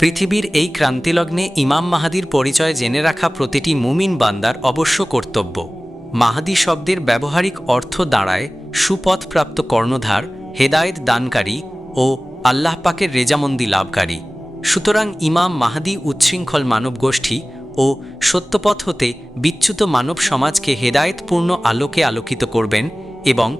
পৃথিবীর এই ক্রান্তিলগ্নে ইমাম মাহাদির পরিচয় জেনে রাখা প্রতিটি মুমিন বান্দার অবশ্য কর্তব্য। মাহাদি শব্দের ব্যবহারিক অর্থ দাঁড়ায় সুপথপ্রাপ্ত কর্ণধার, হেদায়েত দানকারী ও আল্লাহ পাকের রেজামন্দি লাভকারী। সুতরাং ইমাম মাহাদি উচ্ছৃঙ্খল মানব গোষ্ঠী ও সত্যপথ হতে বিচ্যুত মানব সমাজকে হেদায়েতপূর্ণ আলোকে আলোকিত করবেন এবং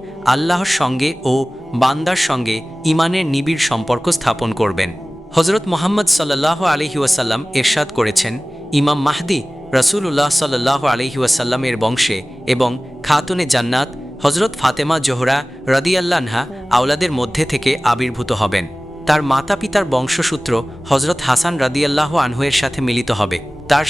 আল্লাহর সঙ্গে ও বান্দার সঙ্গে ইমানের নিবিড় সম্পর্ক স্থাপন করবেন। হজরত মোহাম্মদ সাল্লাহ আলহি ওয়াসাল্লাম এরশাদ করেছেন, ইমাম মাহদি রসুল্লাহ সাল্লাহ আলহি ওয়াসাল্লামের বংশে এবং খাতুনে জান্নাত হজরত ফাতেমা জোহরা রদিয়াল্লানহা আওলাদের মধ্যে থেকে আবির্ভূত হবেন। তার মাতা পিতার বংশসূত্র হজরত হাসান রাদিয়াল্লাহ আনহুয়ের সাথে মিলিত হবে। তার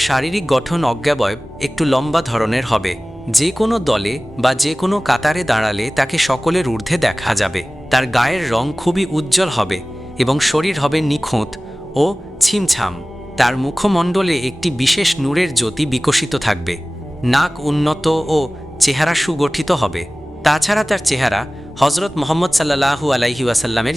শারীরিক গঠন অজ্ঞাবয়, একটু লম্বা ধরনের হবে। যে কোনো দলে বা যে কোনো কাতারে দাঁড়ালে তাকে সকলের ঊর্ধ্বে দেখা যাবে। তার গায়ের রং খুবই উজ্জ্বল হবে। এবং শরীর হবে নিখুঁত ও ছিমছাম। তার মুখমণ্ডলে একটি বিশেষ নূরের জ্যোতি বিকশিত থাকবে। নাক উন্নত ও চেহারা সুগঠিত হবে। তাছাড়া তার চেহারা হজরত মোহাম্মদ সাল্লাহু আলাইহি ওয়াসাল্লামের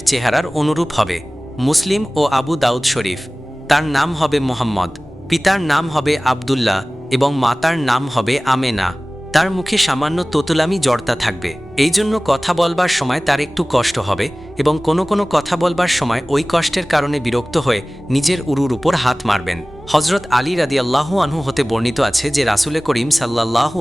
চেহারার অনুরূপ হবে। মুসলিম ও আবু দাউদ শরীফ। তার নাম হবে মোহাম্মদ। পিতার নাম হবে আবদুল্লাহ এবং মাতার নাম হবে আমেনা। তার মুখে সামান্য তোতলামি জর্তা থাকবে। এই জন্য কথা বলবার সময় তার একটু কষ্ট হবে এবং কোনো কোনো কথা বলবার সময় ওই কষ্টের কারণে বিরক্ত হয়ে নিজের উরুর উপর হাত মারবেন। হজরত আলী রাদি আল্লাহু আনহু হতে বর্ণিত আছে যে রাসুলে করিম সাল্লাহু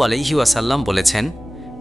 আলহি ওয়াসাল্লাম বলেছেন,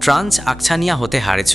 ট্রান্স আকছানিয়া হতে হারেছ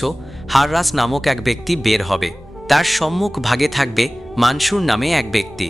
হাররাস নামক এক ব্যক্তি বের হবে। তার সম্মুখ ভাগে থাকবে মানসুর নামে এক ব্যক্তি।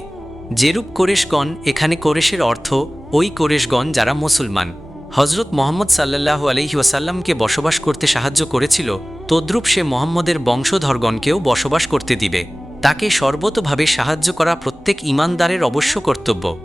যেরূপ কোরেশগণ এখানে কোরেশের অর্থ, ওই কোরেশগণ যারা মুসলমান। হজরত মোহাম্মদ সাল্লাহ আলহি ওয়াসাল্লামকে বসবাস করতে সাহায্য করেছিল, তদ্রূপ সে মোহাম্মদের বংশধরগণকেও বসবাস করতে দিবে। তাকে সর্বতভাবে সাহায্য করা প্রত্যেক ইমানদারের অবশ্য কর্তব্য।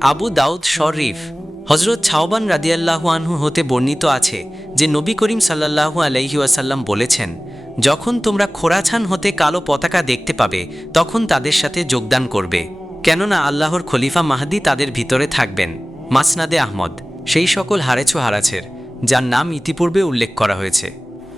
আবু দাউদ শরীফ হজরত ছাওবান রাদিয়াল্লাহু আনহু হতে বর্ণিত আছে যে নবী করিম সাল্লাল্লাহু আলাইহি ওয়াসাল্লাম বলেছেন, যখন তোমরা খোরাছান হতে কালো পতাকা দেখতে পাবে, তখন তাদের সাথে যোগদান করবে। কেননা আল্লাহর খলিফা মাহাদি তাদের ভিতরে থাকবেন। মাসনাদে আহমদ। সেই সকল হারেছ হারাছের, যার নাম ইতিপূর্বে উল্লেখ করা হয়েছে।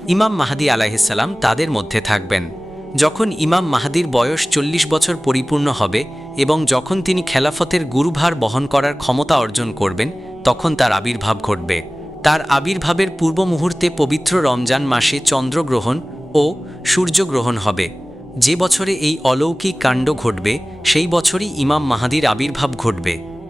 ইমাম মাহাদি আলাহিসাল্লাম তাদের মধ্যে থাকবেন। যখন ইমাম মাহাদির বয়স চল্লিশ বছর পরিপূর্ণ হবে এবং যখন তিনি খেলাফতের গুরুভার বহন করার ক্ষমতা অর্জন করবেন, তখন তার আবির্ভাব ঘটবে। তার আবির্ভাবের পূর্ব মুহূর্তে পবিত্র রমজান মাসে চন্দ্রগ্রহণ ও সূর্যগ্রহণ হবে। যে বছরে এই অলৌকিক কাণ্ড ঘটবে, সেই বছরই ইমাম মাহাদির আবির্ভাব ঘটবে।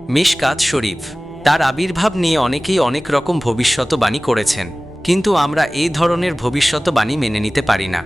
মেশকাত শরীফ তার আবির্ভাব নিয়ে অনেকেই অনেক রকম ভবিষ্যতবাণী করেছেন, কিন্তু আমরা এই ধরনের ভবিষ্যতবাণী মেনে নিতে পারি না।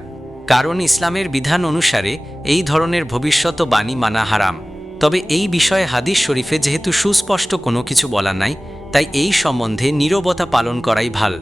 কারণ ইসলামের বিধান অনুসারে এই ধরনের ভবিষ্যতবাণী মানা হারাম। তবে এই বিষয়ে হাদিস শরীফে যেহেতু সুস্পষ্ট কোনো কিছু বলা নাই, তাই এই সম্বন্ধে নীরবতা পালন করাই ভালো।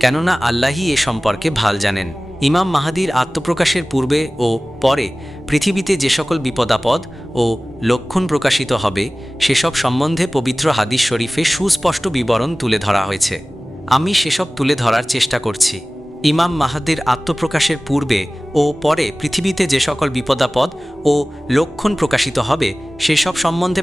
কেননা আল্লাহই এ সম্পর্কে ভালো জানেন। ইমাম মাহাদির আত্মপ্রকাশের পূর্বে ও পরে পৃথিবীতে যে সকল বিপদাপদ ও লক্ষণ প্রকাশিত হবে, সেসব সম্বন্ধে পবিত্র হাদিস শরীফে সুস্পষ্ট বিবরণ তুলে ধরা হয়েছে। আমি সেসব তুলে ধরার চেষ্টা করছি। ইমাম মাহাদির আত্মপ্রকাশের পূর্বে ও পরে পৃথিবীতে যে সকল বিপদাপদ ও লক্ষণ প্রকাশিত হবে, সেসব সম্বন্ধে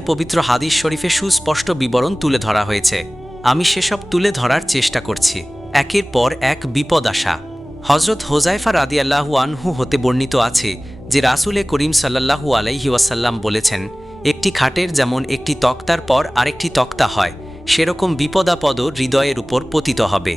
পবিত্র হাদিস শরীফে সুস্পষ্ট বিবরণ তুলে ধরা হয়েছে। আমি সেসব তুলে ধরার চেষ্টা করছি। একের পর এক বিপদ আসা। হজরত হোজাইফা রাদি আল্লাহু আনহু হতে বর্ণিত আছে যে রাসুলে করিম সাল্লাহু আলাইহি ওয়াসাল্লাম বলেছেন, একটি খাটের যেমন একটি তক্তার পর আরেকটি তক্তা হয়, সেরকম বিপদাপদও হৃদয়ের উপর পতিত হবে।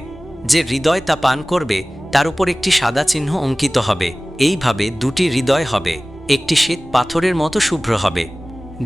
যে হৃদয় তা পান করবে, তার উপর একটি সাদা চিহ্ন অঙ্কিত হবে। এইভাবে দুটি হৃদয় হবে, একটি শ্বেত পাথরের মতো শুভ্র হবে।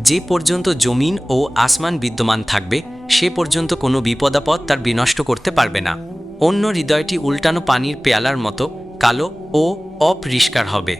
যে পর্যন্ত জমিন ও আসমান বিদ্যমান থাকবে, সে পর্যন্ত কোনো বিপদাপদ তার বিনষ্ট করতে পারবে না। অন্য হৃদয়টি উল্টানো পানির পেয়ালার মতো কালো ও অপরিষ্কার হবে।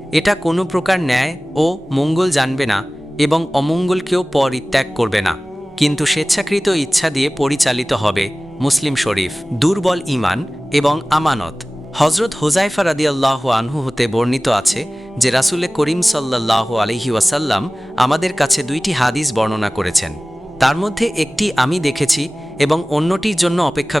এটা কোনো প্রকার ন্যায় ও মঙ্গল জানবে না এবং অমঙ্গলকেও পরিত্যাগ করবে না। কিন্তু স্বেচ্ছাকৃত ইচ্ছা দিয়ে পরিচালিত হবে মুসলিম শরীফ, দুর্বল ইমান এবং আমানত। হজরত হোজাইফা রাদিয়াল্লাহ আনহু হতে বর্ণিত আছে যে রাসুলে করিম সাল্লাহ আলহি ওয়াসাল্লাম আমাদের কাছে দুইটি হাদিস বর্ণনা করেছেন। তার মধ্যে একটি আমি দেখেছি এবং অন্যটির জন্য অপেক্ষা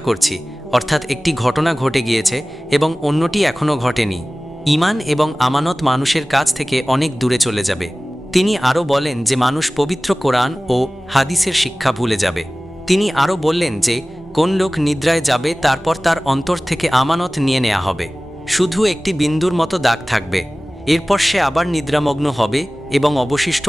করছি। অর্থাৎ একটি ঘটনা ঘটে গিয়েছে এবং অন্যটি এখনও ঘটেনি। ইমান এবং আমানত মানুষের কাছ থেকে অনেক দূরে চলে যাবে। তিনি আরও বলেন যে মানুষ পবিত্র কোরআন ও হাদিসের শিক্ষা ভুলে যাবে। তিনি আরও বললেন যে, কোন লোক নিদ্রায় যাবে, তারপর তার অন্তর থেকে আমানত নিয়ে নেওয়া হবে। শুধু একটি বিন্দুর মতো দাগ থাকবে। এরপর সে আবার নিদ্রামগ্ন হবে এবং অবশিষ্ট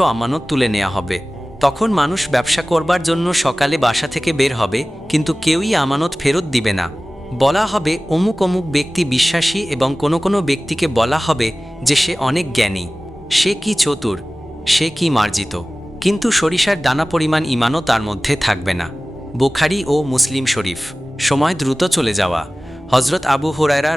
আমানত তুলে নেওয়া হবে। তখন মানুষ ব্যবসা করবার জন্য সকালে বাসা থেকে বের হবে, কিন্তু কেউই আমানত ফেরত দিবে না। বলা হবে, অমুক অমুক ব্যক্তি বিশ্বাসী এবং কোনো কোনো ব্যক্তিকে বলা হবে যে সে অনেক জ্ঞানী। সে কি চতুর? সে কি মার্জিত? কিন্তু সরিষার দানা পরিমাণ ইমানও তার মধ্যে থাকবে না। বুখারি ও মুসলিম শরীফ। সময় দ্রুত চলে যাওয়া। হজরত আবু হুরায়রা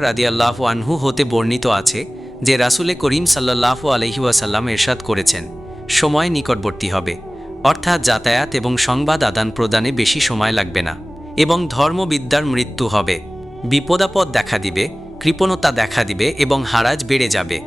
রাদিয়াল্লাহু আনহু হতে বর্ণিত আছে যে রাসুলে করিম সাল্লাল্লাহু আলহি ওয়াসাল্লাম এরশাদ করেছেন। সময় নিকটবর্তী হবে। অর্থাৎ যাতায়াত এবং সংবাদ আদান প্রদানে বেশি সময় লাগবে না, এবং ধর্মবিদ্যার মৃত্যু হবে। বিপদাপদ দেখা দিবে, কৃপণতা দেখা দিবে, এবং হারাজ বেড়ে যাবে।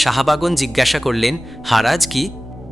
শাহাবাগন জিজ্ঞাসা করলেন, হারাজ কি?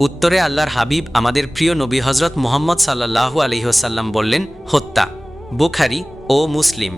উত্তরে আল্লাহর হাবিব আমাদের প্রিয় নবী হজরত মোহাম্মদ সাল্লাহু আলহিহসাল্লাম বললেন, হত্যা, বুখারি ও মুসলিম।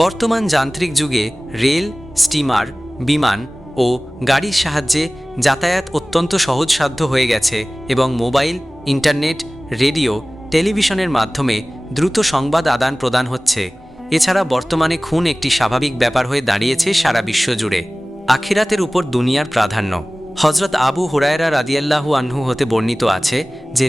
বর্তমান যান্ত্রিক যুগে রেল, স্টিমার, বিমান ও গাড়ির সাহায্যে যাতায়াত অত্যন্ত সহজসাধ্য হয়ে গেছে, এবং মোবাইল ইন্টারনেট, রেডিও, টেলিভিশনের মাধ্যমে দ্রুত সংবাদ আদান প্রদান হচ্ছে। এছাড়া বর্তমানে খুন একটি স্বাভাবিক ব্যাপার হয়ে দাঁড়িয়েছে সারা বিশ্ব জুড়ে। আখিরাতের উপর দুনিয়ার প্রাধান্য। হজরত আবু হুরায়রা রাদিয়াল্লাহু আনহু হতে বর্ণিত আছে যে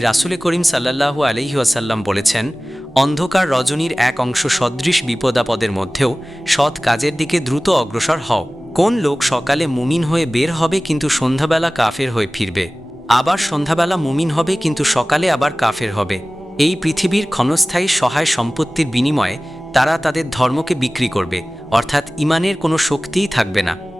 রাসুলে করিম সাল্লাল্লাহু আলহি আসাল্লাম বলেছেন, অন্ধকার রজনীর এক অংশ সদৃশ বিপদাপদের মধ্যেও সৎ কাজের দিকে দ্রুত অগ্রসর হও। কোন লোক সকালে মুমিন হয়ে বের হবে কিন্তু সন্ধ্যাবেলা কাফের হয়ে ফিরবে? আবার সন্ধ্যাবেলা মুমিন হবে, কিন্তু সকালে আবার কাফের হবে। এই পৃথিবীর ক্ষণস্থায়ী সহায় সম্পত্তির বিনিময়ে তারা তাদের ধর্মকে বিক্রি করবে, অর্থাৎ ইমানের কোনো শক্তিই থাকবে না।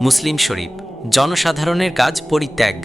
মুসলিম শরীফ, জনসাধারণের কাজ পরিত্যাগ।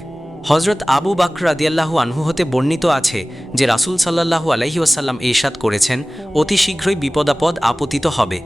হজরত আবু বাকর রাদিয়াল্লাহু আনহু হতে বর্ণিত আছে যে রাসুল সাল্লাহু আলহি ওয়াসাল্লাম এরশাদ করেছেন, অতি শীঘ্রই বিপদাপদ আপতিত হবে।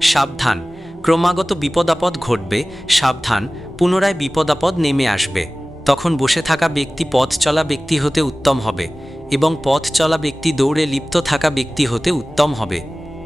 সাবধান, ক্রমাগত বিপদাপদ ঘটবে, সাবধান, পুনরায় বিপদাপদ নেমে আসবে। তখন বসে থাকা ব্যক্তি পথ চলা ব্যক্তি হতে উত্তম হবে এবং পথ চলা ব্যক্তি দৌড়ে লিপ্ত থাকা ব্যক্তি হতে উত্তম হবে।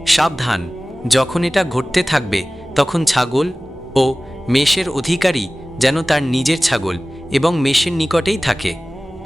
সাবধান, যখন এটা ঘটতে থাকবে, তখন ছাগল ও মেষের অধিকারী যেন তার নিজের ছাগল এবং মেষের নিকটেই থাকে।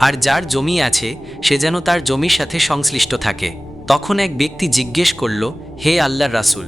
আর যার জমি আছে, সে যেন তার জমির সাথে সংশ্লিষ্ট থাকে। তখন এক ব্যক্তি জিজ্ঞেস করল, হে আল্লাহর রাসুল,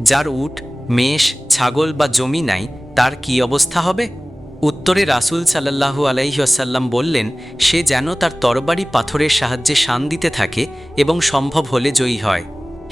যার উট, মেষ, ছাগল বা জমি নাই, তার কি অবস্থা হবে? উত্তরে রাসুল সাল্লাহু আলাইসাল্লাম বললেন, সে যেন তার তরবারি পাথরের সাহায্যে শান দিতে থাকে এবং সম্ভব হলে জয়ী হয়।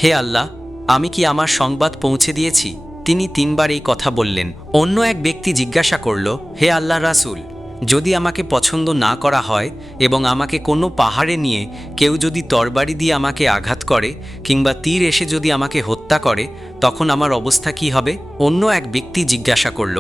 হে আল্লাহ, আমি কি আমার সংবাদ পৌঁছে দিয়েছি? তিনি তিনবার এই কথা বললেন। অন্য এক ব্যক্তি জিজ্ঞাসা করল, হে আল্লাহ রাসুল, যদি আমাকে পছন্দ না করা হয় এবং আমাকে কোনো পাহাড়ে নিয়ে কেউ যদি তরবারি দিয়ে আমাকে আঘাত করে কিংবা তীর এসে যদি আমাকে হত্যা করে, তখন আমার অবস্থা কি হবে? অন্য এক ব্যক্তি জিজ্ঞাসা করল,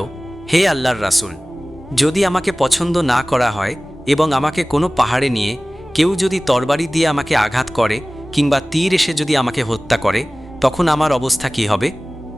হে আল্লাহর রাসুল যদি আমাকে পছন্দ না করা হয় এবং আমাকে কোনো পাহাড়ে নিয়ে, কেউ যদি তরবারি দিয়ে আমাকে আঘাত করে কিংবা তীর এসে যদি আমাকে হত্যা করে, তখন আমার অবস্থা কি হবে?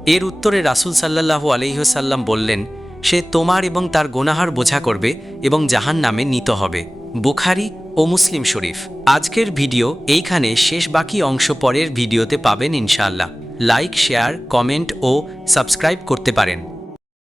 এর উত্তরে রাসুল সাল্লাহু আলহিহসাল্লাম বললেন, সে তোমার এবং তার গোনাহার বোঝা করবে এবং জাহান নামে নিত হবে। বুখারি ও মুসলিম শরীফ। আজকের ভিডিও এইখানে শেষ বাকি অংশ পরের ভিডিওতে পাবেন ইনশাআল্লাহ। লাইক, শেয়ার, কমেন্ট ও সাবস্ক্রাইব করতে পারেন।